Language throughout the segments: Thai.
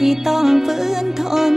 ที่ต้องฝืนทน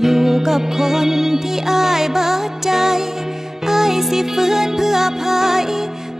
อยู่กับคนที่อายบิดใจอายสิฝืนเพื่อภาย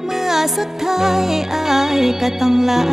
เมื่อสุดท้ายอายก็ต้องลา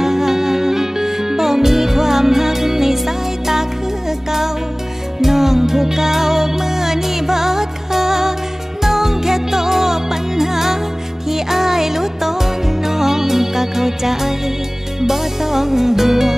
บ่มีความหักในสายตาคือเก่าน้องผู้เก่าเมื่อนี้เบิดคาน้องแค่โตปัญหา ที่อายรู้ต้นน้องก็เข้าใจบ่ต้องห่วง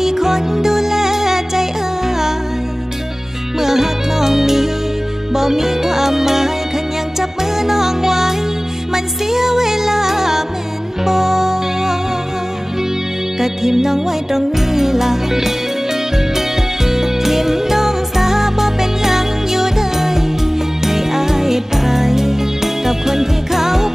มีคนดูแลใจอาย เมื่อหักน้องนี้บ่มีความหมายขันยังจับมือน้องไว้ มันเสียเวลาแม่นบ่กะทิมน้องไว้ตรงนี้ล่ะ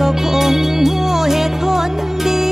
ก็คงหูเหตุผลดี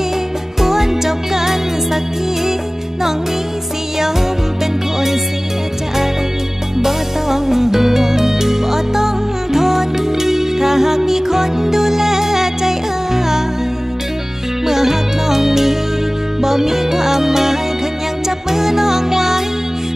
ควรจบกันสักทีน้องนี้สิยอมเป็นคนเสียใจบ่ต้องห่วงบ่ต้องทน ถ้าหากมีคนดูแลใจอาย เมื่อหักน้องนี้บ่มีความหมายขันยังจับมือน้องไว้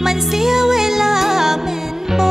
มันเสียเวลาแม่นบ่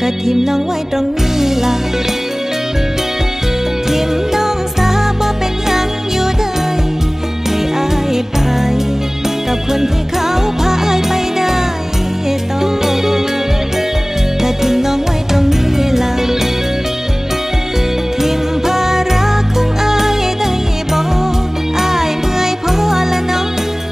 กะทิมน้องไว้ตรงนี้ล่ะ ทิ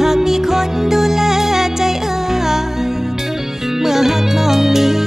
หากมีคนดูแลใจอาย เมื่อหักน้องนี้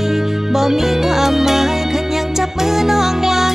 บ่มีความหมายขันยังจับมือน้องไว้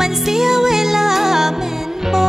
มันเสียเวลาแม่นบ่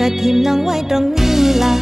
กะทิมน้องไว้ตรงนี้ล่ะ